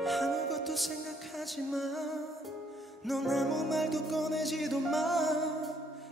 아무것도 생각하지 마. 넌 아무 말도 꺼내지도 마.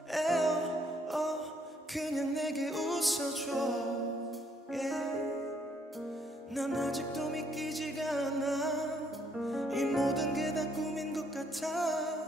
에어, 어, 그냥 내게 웃어줘. Yeah. 난 아직도 믿기지가 않아. 이 모든 게 다 꿈인 것 같아.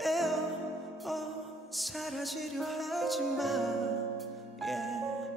에어, 어, 사라지려 하지 마. Yeah.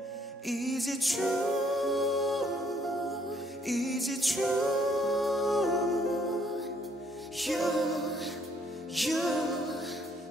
Is it true? Is it true? You, you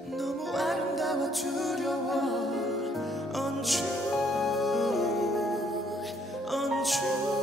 너무 아름다워 두려워 Untrue, untrue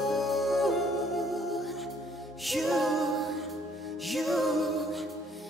You, you,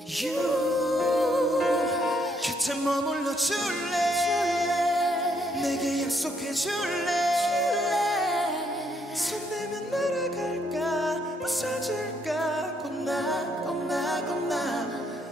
you 곁에 머물러 줄래 내게 약속해 줄래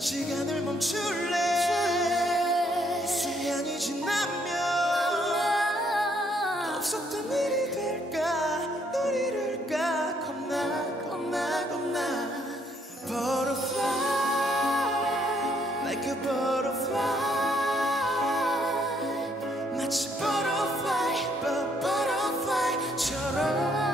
시간을 멈출래? 순간이 지나면 없었던 일이 될까? 널 잃을까? 겁나 겁나 겁나. Butterfly. Like a butterfly. 마치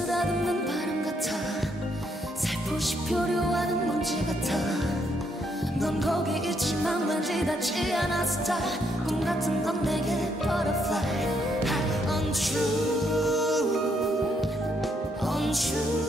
쓰다듬는 바람 같아. 살포시 표류하는 먼지 같아. 넌 거기 있지만 왠지 닿지 않았어 다 꿈같은 건 내게 butterfly. I on you on you